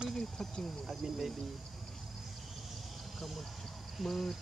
really touching me. I mean, maybe. Come on. Mưa.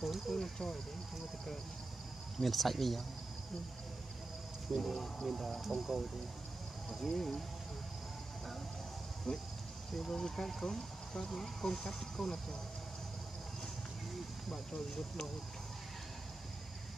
Khối khối nó trôi đấy, không có thể cơn. Nguyên sạch bây giờ. Ừ. miền là, nguyên là phong cầu thì. Dưới. Đấy. Thì vô cái cái con, con nó, con cắt, con là trôi. Bà trôi vượt đầu.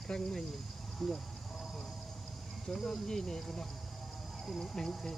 Răng mình. Rồi. Ờ. Chỗ làm gì này cái nào? Đó cái nó đánh thì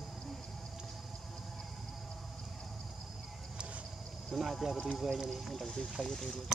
មិនអាចតែកទីវែងនេះមានតែទីខៃទេទៀត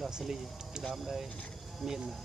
ដល់សលីពីដើមដែរមានណា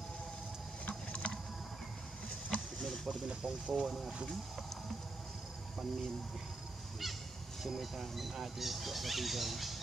មានពតមានពងពោហ្នឹងអាទុំបានមានជាមួយថាมันអាចទៅពាក់កទីវែង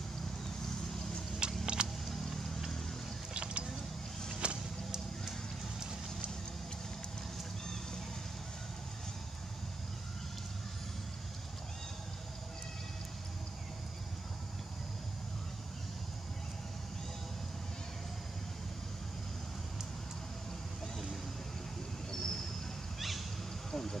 Sudah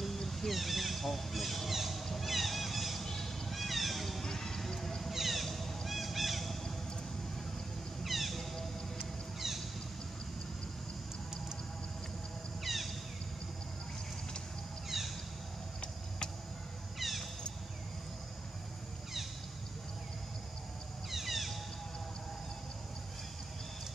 人偏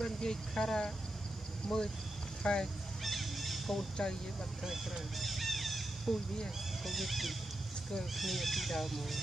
បាននិយាយខារ៉ាមើលខែកូនចៅយើងបាត់ត្រូវត្រូវពូជវាក៏វាពីស្គាល់គ្នាពីដើមមក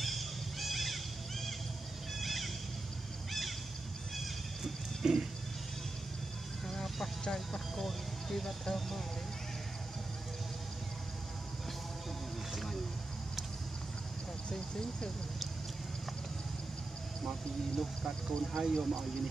អាប៉ះចៅប៉ះកូនពីបាត់ត្រូវមកនេះខ្លាញ់តែផ្សេងផ្សេងទៅមកពីនោះកាត់កូនហើយយកមកឲ្យយីនេះ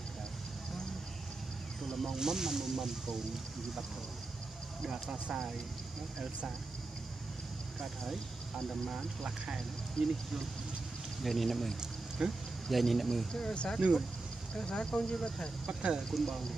mong mắm mà mầm mắm cũng như bạc hồ đã ta xài nó Elsa ta thấy anh đầm mán lạc hai nó như này luôn dây này nằm mười dây này nằm mười nửa Elsa con như bạc thề bạc thề quân bò này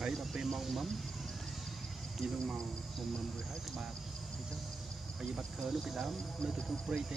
ấy là pe mong mắm như luôn màu mầm mắm vừa hết các bạn bây giờ bạc thề nó bị đám nơi từ con prey thì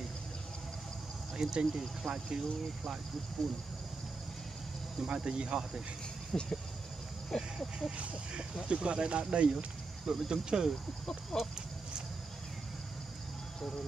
អញ្ចឹងហើយយីបាត់ធ្វើនោះពីដើមនៅទៅទូព្រៃទេអត់ហ៊ានចេញទេខ្លាចគេខ្លាចពុះពួនខ្ញុំហៅតែយីហោះទេជិះគាត់ឲ្យដាក់ដីហ៎ដូចដូចចុងឈើចូលរួម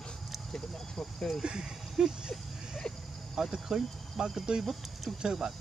ចេះដាក់ឈប់ទៅឲ្យទៅឃើញបើកកន្ទុយវឹកជុងឈើបាត់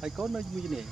ហើយកូននៅជាមួយនេះ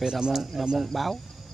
ពេលដល់ម៉ោងដល់ម៉ោងបៅ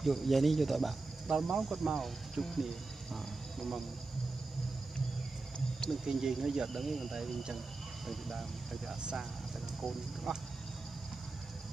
យកយាយនេះយកទៅបៅដល់ម៉ោងគាត់មកជួបគ្នាអមកមក នឹងគេនិយាយហ្នឹងយកអត់ដឹងទេប៉ុន្តែវាអញ្ចឹងទៅពីដើមទៅពីអាសាទៅដល់កូនទាំងអស់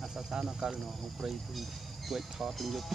អាសាសានៅកើតនៅក្នុងព្រៃពុំទួចថតទាំងយប់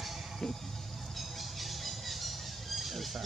អាសា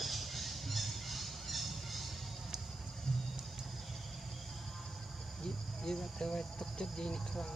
យើងបាត់ធ្វើឲ្យទុកចិត្តយើងនេះខ្លាំង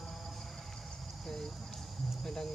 ហើយមិនដឹង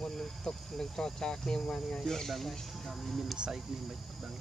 មុននឹងទុកនឹងចរចាគ្នាបានថ្ងៃយកដឹងដល់វាមាននិស័យគ្នាមិនដឹង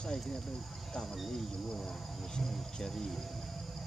ใส่គ្នាដូច តាវលីជាមួយនិស័យជេរី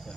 ចា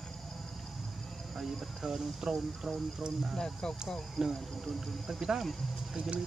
ហើយបិទធើនឹងត្រូនត្រូនត្រូនដែរដែលកោកោនឹងត្រូនត្រូនតាំងពីដើមគឺគេលើ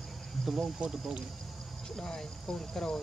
ដំបងពោដំបងស្ដាយកូនក្រោយ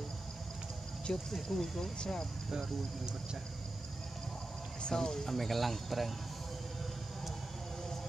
ជឿបគូកូនស្រាប់ទៅរួចនឹងគាត់ចាស់សោយអត់មានកម្លាំងប្រឹង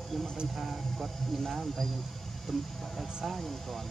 ខ្ញុំអត់ដឹងថាគាត់មានណាតែខ្ញុំទំអេសាខ្ញុំគ្រាន់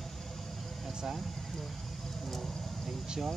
អេសាអេងជល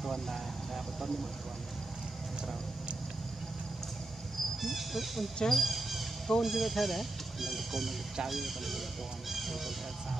ក៏គ្រាន់ដែរតែបន្តខ្ញុំអត់គ្រាន់ក្រៅអញ្ចឹងកូនជឿថាដែរនឹងកូននឹងចៅក៏នឹងគ្រាន់គាត់អេសា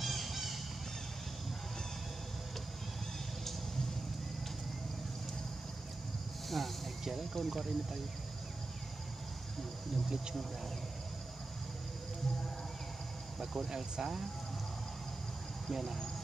អាអេងជលកូនគាត់អីទៅខ្ញុំភ្លេចឈ្មោះដែរបើកូនអេលសាមានណា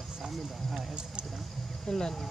អេលសាមានដែរអើអេលសាទៅដល់ទៅលិនអឺ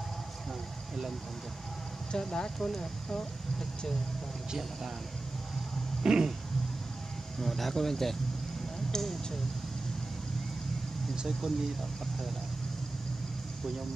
អេលឹមផងចាចើដាកូនអត់អត់ជឿបាទជាតាមមកដាក់គាត់វិញចេះកូនជឿមិនសូវគុណវាដល់បាត់ធ្វើដែរពួកខ្ញុំ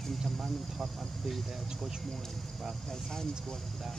ខ្ញុំចាំបានខ្ញុំថតបានពីរតែស្គាល់ឈ្មោះហើយបាទអេលសាមិនស្គាល់ទេដែរ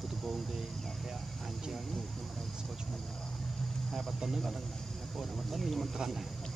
ទូទៅបងទេដល់តែអានជាងនេះខ្ញុំអត់ស្គាល់ឈ្មោះទេហើយបាត់តននេះអត់ដឹងដែរតែបងបាត់តនខ្ញុំមិនត្រង់ដែរ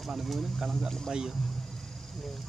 ក៏បានមួយហ្នឹងកាលឡើងវាអត់ល្បីទេ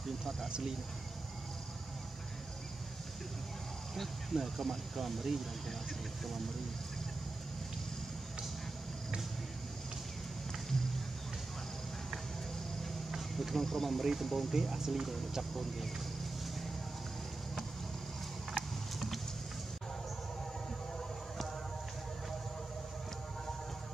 ខ្ញុំថតអាស្លីនេះណែក៏មកក៏អាមេរិកដែរក៏អាស្លីក៏អាមេរិកនៅក្នុងក្រុមអាមេរិកដំបូងគេអាស្លីដែលចាប់កូនគេ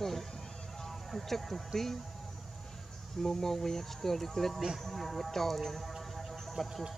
ចឹកទាំងពីរមកមកវិញអត់ស្គាល់ដូចក្លិតនេះមកវត្តចោលទៀតបាត់ពុះ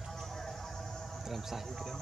ក្រាំសាច់ក្រាំ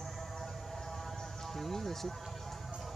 នេះវាសុ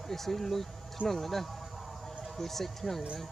វាសុលុយក្នុងហ្នឹងដែរលុយសេចក្នុងហ្នឹង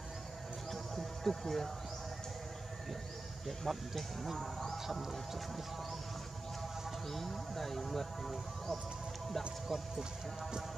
ទុកទុកវាយកបាត់អញ្ចេះមិញខំទៅចុះនេះនេះដៃមាត់នេះអត់ដាក់ស្កត់ពុក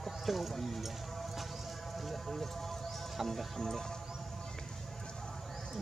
កប់ចូលបាត់ពីលះำแต่คำเลย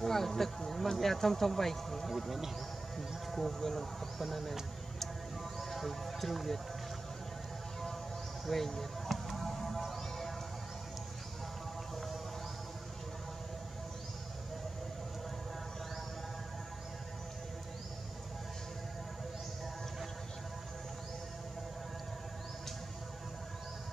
ก็ตึกมันจะทำทำไปวิดไม่เนี่ยกูเวลาอัปปนาเนี่ยไปจุดเวเนี่ย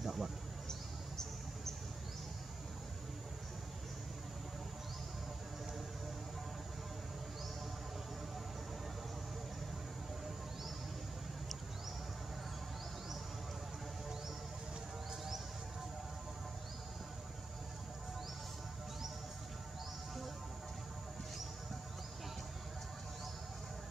知道吧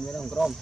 meron, Grom.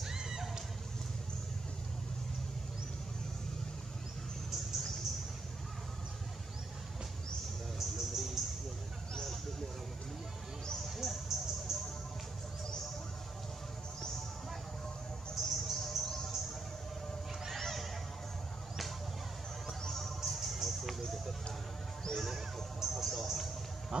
hả?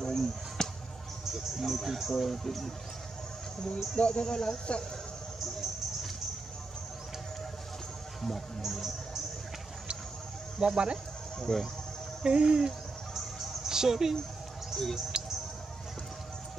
Đúng một cái cơ đợi cho nó lắng chạy một một bật đấy. Okay. sorry.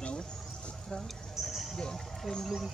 Đâu? Đó. Để em lung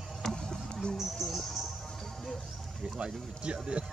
lung tiền វើ sorry ត្រូវ ត្រូវយកពេលលុងលុងទេ វាខ្លាចនឹងជាទៀត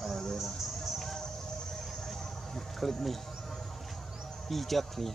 អើវាคลิปនេះពីរជាប់គ្នា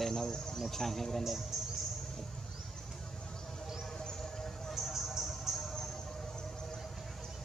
តែនៅនៅខាងហ្នឹងដែរ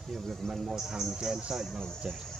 វាវាមិនមកខាង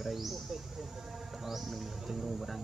ត្រីថតនឹងទាំងរងបារាំ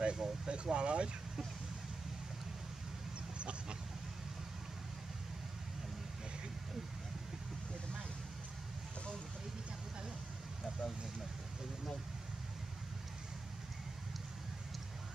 តែមកតែខ្វល់ហើយចាប់ដល់នេះមកមក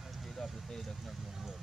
និយាយដល់ប្រទេសដល់ខ្ញុំងង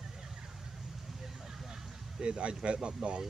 ទេតែអញប្រែ10ដង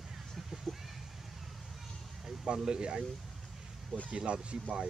អញបន់លើកឲ្យអញព្រោះជាឡោតស៊ីបាយ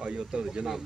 hỏi vô tờ cho nào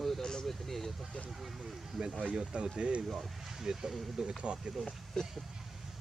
mình hỏi vô tờ thế gọi để tôi đội thọt cái tôi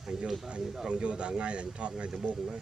anh vô anh còn vô đã ngay anh thọt ngay từ bụng đấy.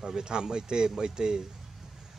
Và về thăm mấy tê mấy tê.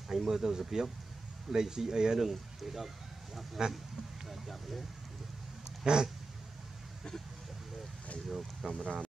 Anh mơ tôi rồi biết. Lấy gì ấy đừng. Ha ha cái vô camera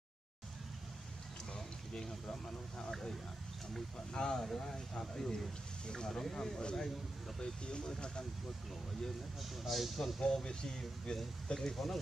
Hãy subscribe cho kênh Ghiền Mì Gõ Để không bỏ lỡ những video hấp dẫn បូងហ្នឹងហ្នឹងនិយាយបើវាធ្វើអីទេមិនអីទេអញមើលទៅសភាពលេងស៊ីអីហ្នឹងពេលដល់ចាប់លើអញយកកាមេរ៉ាយើងប្រមាណនោះថាអត់អីអាមួយគាត់អើហ្នឹងហើយថតអីយើងអត់ថាអីដល់ពេលទៀងមើលថាតាមធ្វើគីឡូយើងណាថាធ្វើហើយជន់ពោវាស៊ីវាទឹកនេះផងហ្នឹង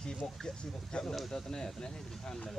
ស៊ីមុខជាស៊ីមុខជាចាំហ្នឹងទៅទៅនេះទៅនេះសំខាន់ឡើយ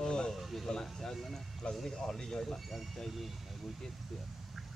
វាកន្លះច្រើនណាស់ឡើងនេះអស់លីហើយបាក់យ៉ាងใจយើងហើយមួយទៀតគឺ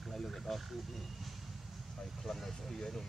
ផ្លៃលើកដល់ទូនេះហើយក្លិនឲ្យស្អីហើយនោះ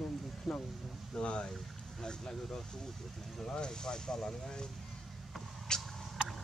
លងទៅក្នុងហ្នឹងហើយផ្លៃផ្លៃលើដល់ទូទៀតនេះហ្នឹងហើយខ្លាចដល់ឡើងហើយ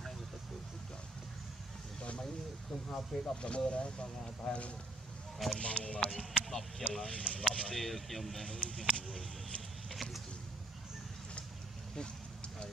ហើយទៅទូទៅចោលតែមិញខ្ញុំហៅពេល10តែមើលដែរបង ហៅតែតែម៉ោងហើយ10ជាងហើយ10ទេខ្ញុំដែរខ្ញុំហើយ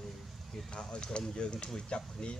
គេថាឲ្យក្រុមយើងជួយចាប់គ្នា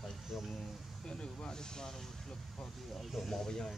ហើយខ្ញុំខ្ញុំទៅបាក់នេះស្វារផ្លឹកផោទីឲ្យយកមកវិញហើយ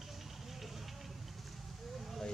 ហើយ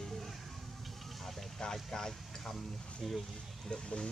អាតែកាយកាយខំខ្ញុំលើកមុន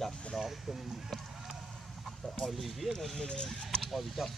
ចាប់ម្ដងខ្ញុំទៅឲ្យលុយវានៅនឹងឲ្យវាចាប់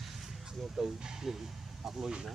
យកទៅយើងអត់លុយណា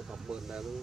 ពួកកំមើលដែរនោះ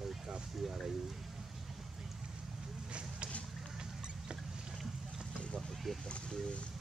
ទៅកាពីអីវត្តជាតិ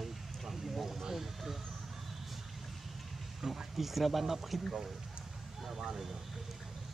ឡើងខ្លាំងមកមកពីក្របបាន10ឃីមនៅបានហើយ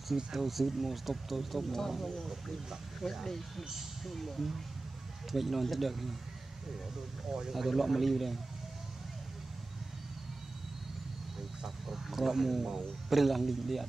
ស៊ឺតទៅស៊ឺតមកស្តុបទៅស្តុបមកវិញនន់ទៅដឹកហើយទៅលក់មកលីវដែរក្របមកព្រិលអលីងលៀត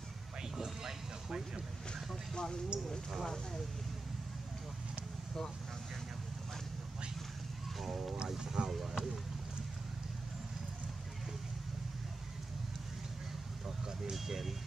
ក្រប Thank you.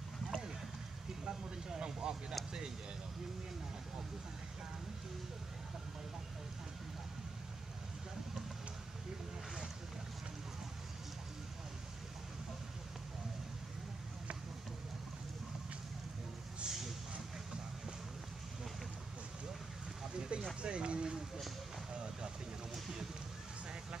ផ្សេងអឺដល់ទិញក្នុងមួយទៀតខ្សែខ្លះ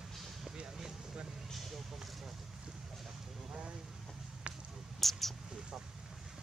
វាមានព្រិនយកកុំទៅហើយទូរស័ព្ទ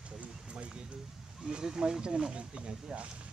ទៅថ្មីគេគឺនេះគឺថ្មីចឹងនោះទិញថ្ងៃទៀតអា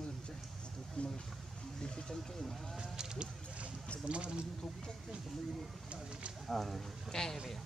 មើលចេះទៅមើលនេះគេចឹងគេទៅមើល YouTube ចឹងគេទៅមើលអឺកែនេះ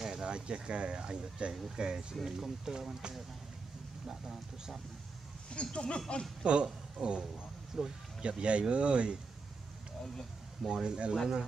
កែដល់ចេះកែអញទៅចេះកែស្មីកុំព្យូទ័រមិនទេដាក់តាមទូរស័ព្ទជុំនេះអញអឺអូដូចចិត្តយាយអើយមកនេះអែលណា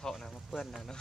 ថោណាមកពឿនណានោះ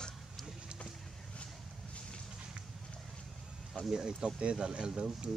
ត់មានអីຕົកទេតែអលទៅគឺ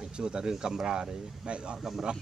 អញជួតែរឿងកាមេរ៉ាទេបែកអត់កាមេរ៉ា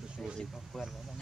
ទៅជួយពឿនហ្នឹង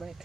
baik.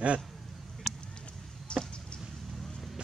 Ya.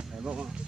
Saya bawa.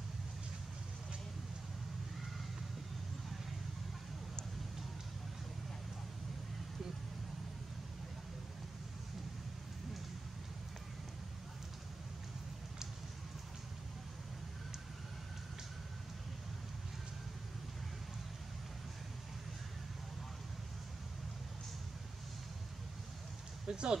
bên sơn,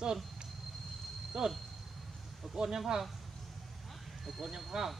sơn, sơn, ở con nhắm phao. Ở con nhắm phao.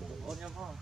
Ở con nhắm phao.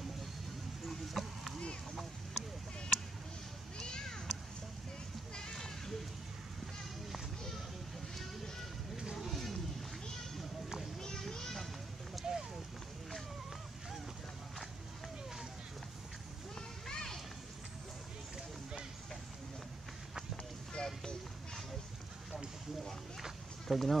ទៅណោ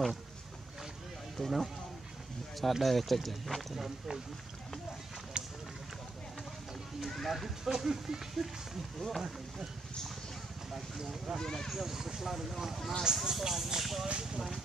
ទៅណោសាដែរតិចទៅបាទ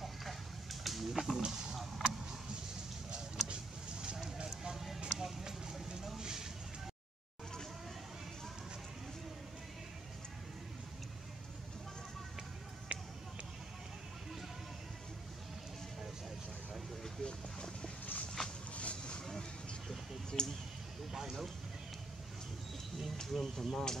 lương tầm mò đó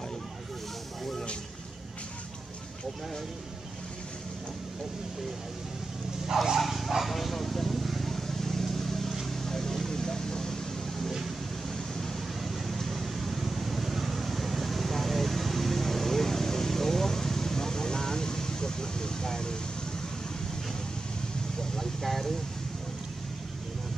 Hãy subscribe cho kênh Ghiền Mì Gõ Để không bỏ lỡ những video hấp dẫn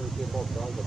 time, give up,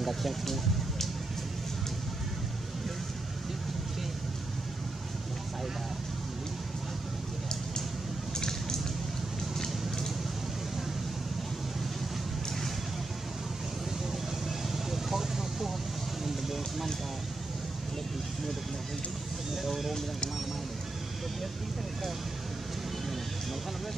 conduction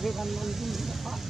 វាខាងមុនទីអត់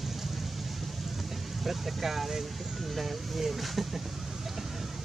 ព្រឹត្តិការណ៍នេះគឺដែលមាន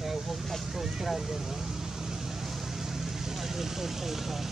តែវងដាច់ខ្លួនច្រើនទៀតហ្នឹងអត់មានខ្លួនទៅផង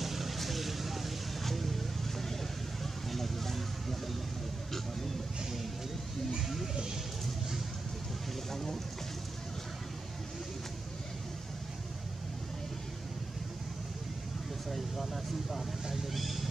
ใส่ร้อนอาชีพต่อไปเลย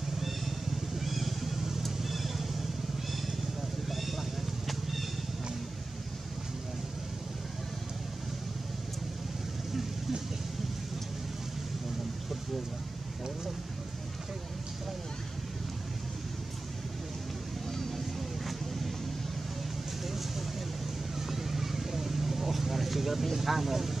看到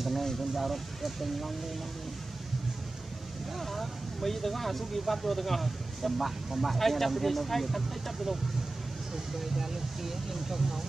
tenang tenang jarot tenang tenang mấy tiếng à xuống đi vắt vô tiếng à cầm bạc cầm bạc ai chặt được ai chặt ai chặt được không xuống đây ra lúc kia nhưng trong nóng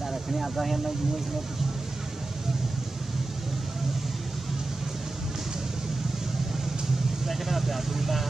đã là cái này ra hiện nay mới mới đây cái nào giả chúng ta?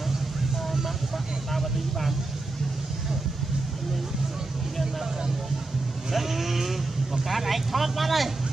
Mang của bạn ta và đi bán. Đây có cá này thoát mắt đây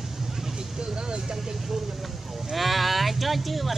cho chứ mà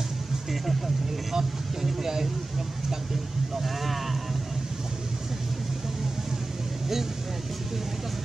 không chơi những người trong trong trên đòn à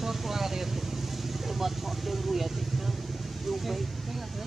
thoát qua đi mà thoát chơi người thì dùng mấy cái là thế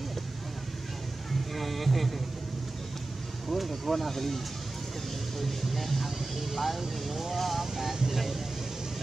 cuốn cái cuốn hàng gì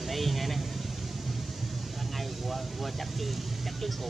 đây này ngày vừa vừa chặt chư chặt chư cổ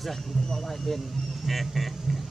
សួរសិន có bài tiền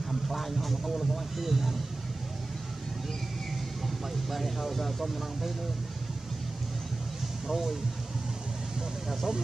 làm fly nó mà cô là có bài tiền này bảy bài hầu giờ con mà thấy luôn rồi là sốt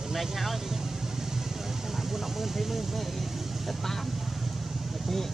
ចំណែកហើយ cái nào cũng nằm bên thấy luôn cái cái tam cái kia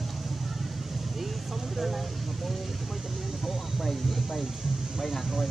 នេះសុំទៅ mà cô mới cho nên cô bảy bảy bảy ngàn rồi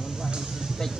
mình gọi tịch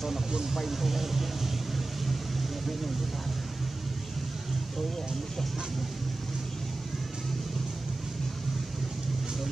tôi là quân bay tôi lên bên nhiều như vậy tối về em mới sẵn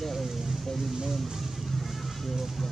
rồi tôi bình mơn điều hợp rồi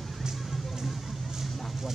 đảo quần.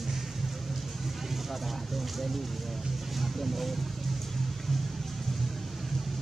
Và đảo tôi đi mà tiền ôn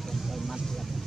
còn tay mắt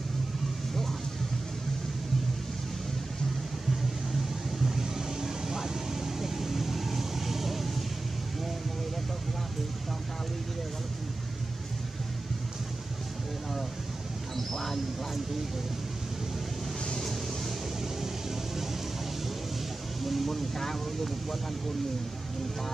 mình muốn cá muốn được một quán ăn côn mình mình cá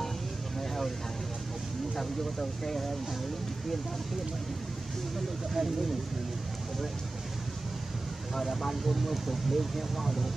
hay hơi thằng mình thằng vô tàu xe hay thằng tiên thằng tiên đó nó được cho em đi rồi là ban côn mua chụp lên theo vào được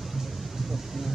chụp nha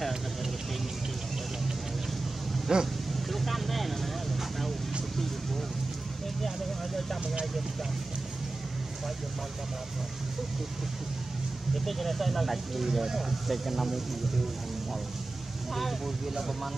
ទៅទៅពេញពេញលោកកាន់ដែរណាណាទៅពីពីពូ នេះនេះអានេះឲ្យចាំមួយថ្ងៃយើងចាំបាយយើងបានចាំបាន Jadi kena saya nak lagi dah. Saya kena mesti itu kol. Jadi dia lah berman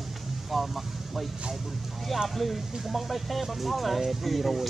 kol mak baik air pun. Ia beli di kembang baik teh berkol lah. Di roy.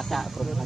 Ada kerumunan.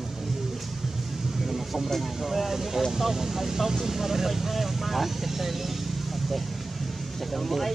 Kerumunan kumpulan. Tahu tahu tu kalau baik teh berkol. Okey. Saya kena.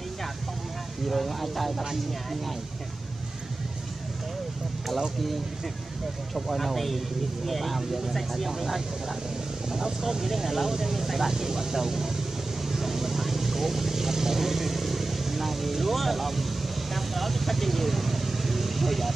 Tiga tong. Di roy ada tak? Tiga. cũng không nhưng mà không ra này ទៅទៅទៅពីមកបៃខែបាន hả ចិត្តតែលឺ ok chắc chắn អី đi ទីញ៉ាធំហា đi rồi nó ai trai đặt ngày ngày à lâu khi chụp oi អត់ nầu ទេ thì bao giờ សាច់ phải សៀវ chọn វិញ lại អត់ស្គមនិយាយហ្នឹងឥឡូវតែសាច់ đặt សៀវ bắt đầu nay Lúa. lòng តាមក្រោយទៅបាច់ជាងយូរ bây giờ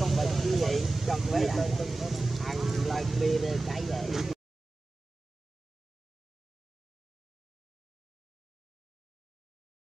không phải như vậy trong mấy anh ăn lên